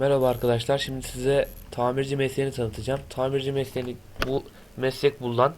Merhaba arkadaşlar. Şimdi size tamirci mesleğini tanıtacağım. Tamirci mesleğini bu meslek bulunan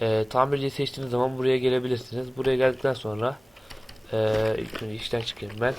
e, tamirciyi seçtiğiniz zaman buraya gelebilirsiniz. Buraya geldikten sonra e, ilk önce işten çıkayım ben.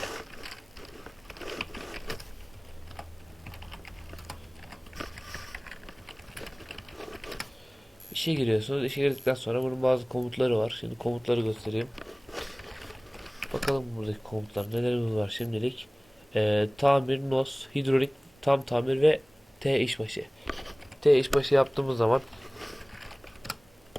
İşe giriyorsunuz. İşe girdikten sonra bunun bazı komutları var. Şimdi komutları göstereyim. Bakalım buradaki komutlar nelerimiz var şimdilik. Ee, tamir, nos, hidrolik, tam tamir ve T işbaşı. T işbaşı yaptığımız zaman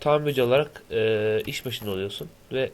tamirci olarak e, iş başında oluyorsun ve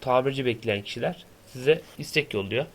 tamirci bekleyen kişiler size istek yolluyor.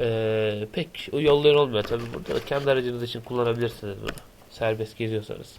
Ee, pek o yollayan olmuyor tabi burada. Kendi aracınız için kullanabilirsiniz bunu. Serbest geziyorsanız.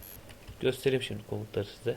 Göstereyim şimdi komutları size.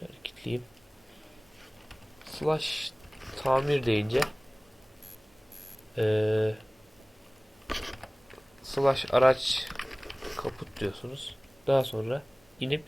Şöyle kilitleyeyim. Slash tamir deyince eee slash araç kaput diyorsunuz. Daha sonra inip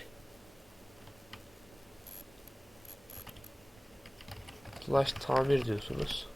slash tamir diyorsunuz.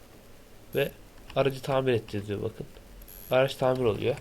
Ve aracı tamir edeceğiz diyor bakın. Araç tamir oluyor.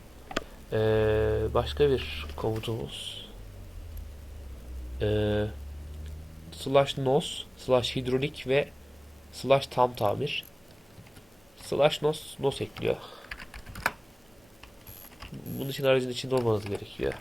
Ee, başka bir komutumuz ee, slash nos slash hidrolik ve slash tam tamir slash nos nos ekliyor. Bunun için aracın içinde olmanız gerekiyor.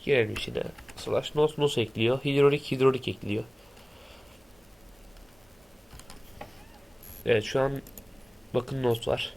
Girelim içine. Slash nos nos ekliyor. Hidrolik hidrolik ekliyor. Evet şu an bakın nos var.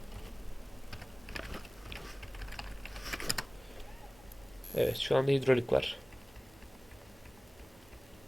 Evet şu anda hidrolik var.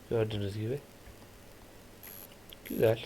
Gördüğünüz gibi. Güzel.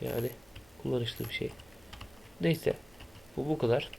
Yani kullanışlı bir şey. Neyse. Bu bu kadar.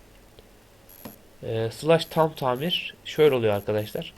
Ee, slash tam tamir şöyle oluyor arkadaşlar.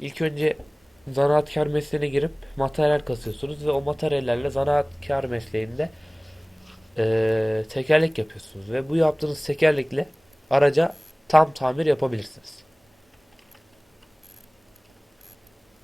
İlk önce zanaatkar mesleğine girip materyal kasıyorsunuz ve o materyallerle zanaatkar mesleğinde ee, tekerlek yapıyorsunuz ve bu yaptığınız tekerlekle araca tam tamir yapabilirsiniz.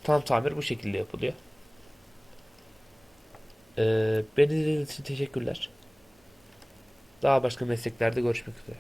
Tam tamir bu şekilde yapılıyor. Ee, beni dinlediğiniz için teşekkürler. Daha başka mesleklerde görüşmek üzere.